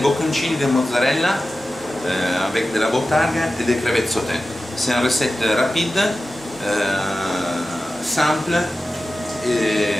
bocconcini di mozzarella euh, avec de la botarga et des crevettes sautées. C'est une recette rapide, euh, simple et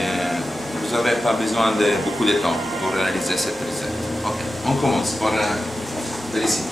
vous n'avez pas besoin de beaucoup de temps pour réaliser cette recette. Ok, on commence par euh, par ici.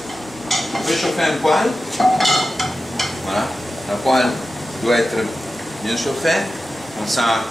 On fait chauffer un poêle. Voilà, le poêle doit être bien chauffé, comme ça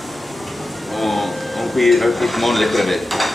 on, con cui raccoglimon eh, le crevette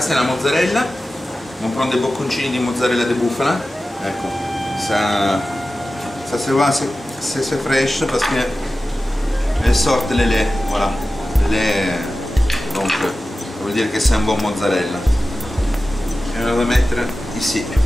questa è la mozzarella. Non prendo dei bocconcini di mozzarella di bufala. Ecco sa, sa se va se, se, se fresh perché è sorte le le voilà. Le rompe vuol dire che sei un buon mozzarella. E la da mettere insieme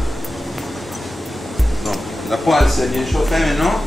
no la quale se viene chauffée no?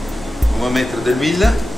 On va mettere del 1000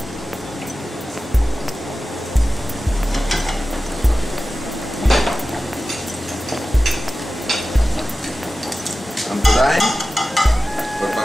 tanto dai.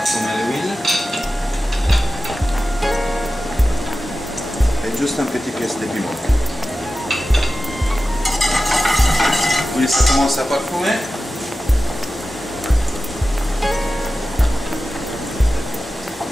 Come le wheel e giusto un petit pièce de piment quindi ça commence a parfumer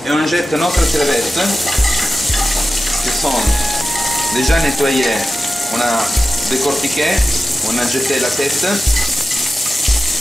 e on jette notre crevette che sono déjà nettoyées eh, on a décortiqué on a jeté la tête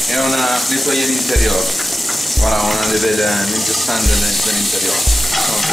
et on a nettoyé l'intérieur. Voilà, on a levé le- l'intestin de l'in- de l'intérieur. Donc,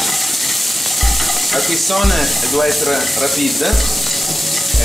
La cuisson elle doit être rapide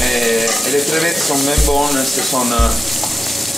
et, et les crevettes sont même bonnes si sont euh,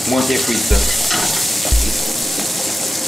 moitié cuites.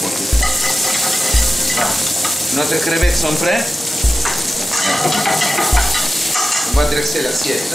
Moitié. Voilà. Notre crevettes sont prêtes. On va dresser l'assiette.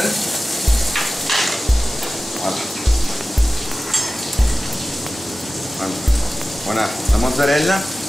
Voilà. Voilà la mozzarella.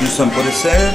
Juste un peu de sel,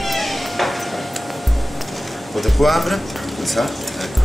un peu de poivre, ça. Ecco.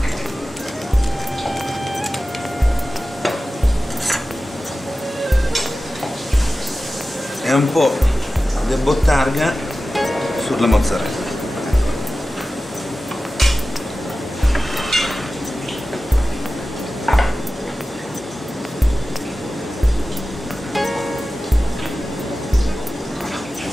E un po' di bottarga sulla mozzarella.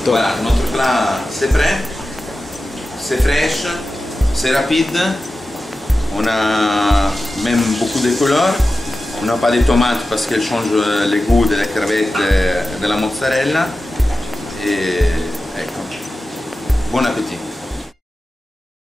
Voilà, plat c'est prêt, c'est fraîche, c'est on a même beaucoup de couleurs, on n'a pas de tomates parce qu'elles changent le goût de la crevette et de la mozzarella. Et ecco, buon appétit.